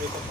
Bye.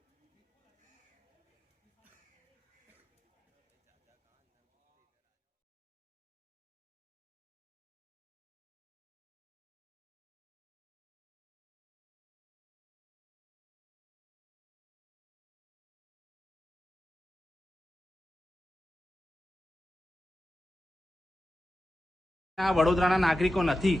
આ વડોદરાના નાગરિકો નથી.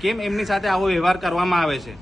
કેમ એમની સાથે આવો વ્યવહાર કરવામાં આવે છે?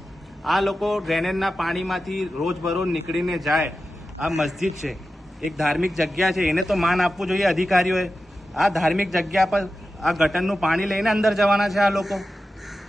આ લોકો ડ્રેનેજના પાણીમાંથી રોજબરોજ નીકળીને જાય. આ મસ્જિદ છે. એક ધાર્મિક જગ્યા છે. એને તો માન આપવું જોઈએ અધિકારીઓએ. આ ધાર્મિક જગ્યા પર આ ગટરનું પાણી લઈને અંદર જવાના છે આ લોકો.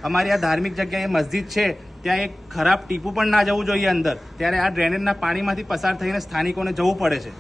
અમારી આ ધાર્મિક જગ્યા એ મસ્જિદ છે. ત્યાં એક ખરાબ ટીપું પણ ના જવું જોઈએ અંદર. ત્યારે આ ડ્રેનેજના પાણીમાંથી પસાર થઈને સ્થાનિકોને જવું પડે છે.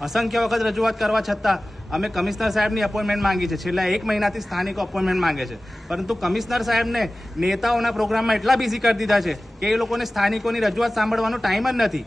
અસંખ્ય વખત રજૂઆત કરવા છતાં અમે કમિશનર સાહેબની અપોઇન્ટમેન્ટ માંગી છે. છેલ્લા એક મહિનાથી સ્થાનિકો અપોઇન્ટમેન્ટ માંગે છે. પરંતુ કમિશનર સાહેબને નેતાઓના પ્રોગ્રામમાં એટલા બિઝી કરી દીધા છે કે એ લોકોને સ્થાનિકોની રજૂઆત સાંભળવાનો ટાઈમ જ નથી.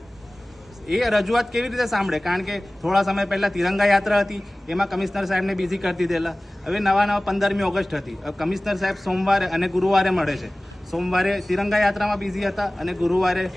એ રજૂઆત કેવી રીતે સાંભળે? કારણ કે થોડા સમય પહેલાં તિરંગા યાત્રા હતી, એમાં કમિશનર સાહેબને બિઝી કરી દીધેલા. હવે નવા નવા પંદરમી ઓગસ્ટ હતી. કમિશનર સાહેબ સોમવારે અને ગુરુવારે મળે છે. સોમવારે તિરંગા યાત્રામાં બિઝી હતા અને ગુરુવારે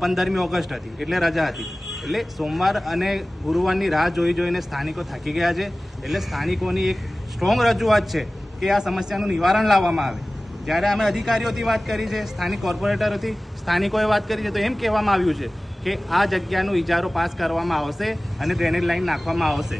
પંદરમી ઓગસ્ટ હતી. એટલે રજા હતી. એટલે સોમવાર અને ગુરુવારની રાહ જોઈ જોઈને સ્થાનિકો થાકી ગયા છે. એટલે સ્થાનિકોની એક સ્ટ્રોંગ રજૂઆત છે કે આ સમસ્યાનું નિવારણ લાવવામાં આવે. જ્યારે અમે અધિકારીઓથી વાત કરી છે, સ્થાનિક કોર્પોરેટરોથી સ્થાનિકોએ વાત કરી છે, તો એમ કહેવામાં આવ્યું છે કે આ જગ્યાનું ઇજારો પાસ કરવામાં આવશે અને ડ્રેનેજ લાઈન નાખવામાં આવશે.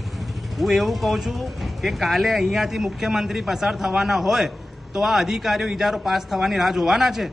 હું એવું કહું છું કે કાલે અહીંયાથી મુખ્યમંત્રી પસાર થવાના હોય, તો આ અધિકારીઓ ઇજારો પાસ થવાની રાહ જોવાના છે.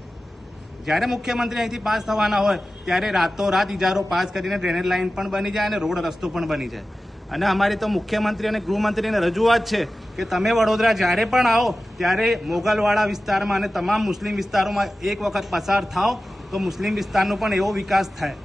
જ્યારે મુખ્યમંત્રી અહીંથી પાસ થવાના હોય, ત્યારે રાતોરાત ઇજારો પાસ કરીને ડ્રેનેજ લાઇન પણ બની જાય અને રોડ રસ્તો પણ બની જાય. અને અમારી તો મુખ્યમંત્રી અને ગૃહમંત્રીને રજૂઆત છે કે તમે વડોદરા જ્યારે પણ આવો, ત્યારે મોગલવાડા વિસ્તારમાં અને તમામ મુસ્લિમ વિસ્તારોમાં એક વખત પસાર થાઓ, તો મુસ્લિમ વિસ્તારનો પણ એવો વિકાસ થાય.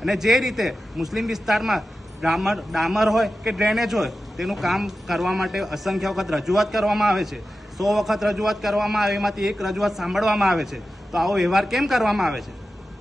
અને જે રીતે મુસ્લિમ વિસ્તારમાં ડામર ડામર હોય કે ડ્રેનેજ હોય, તેનું કામ કરવા માટે અસંખ્ય વખત રજૂઆત કરવામાં આવે છે. સો વખત રજૂઆત કરવામાં આવે, એમાંથી એક રજૂઆત સાંભળવામાં આવે છે. તો આવો વ્યવહાર કેમ કરવામાં આવે છે?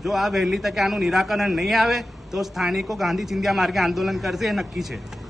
જો આ વહેલી તકે આનું નિરાકરણ નહીં આવે, તો સ્થાનિકો ગાંધી ચિંધ્યા માર્ગે આંદોલન કરશે એ નક્કી છે.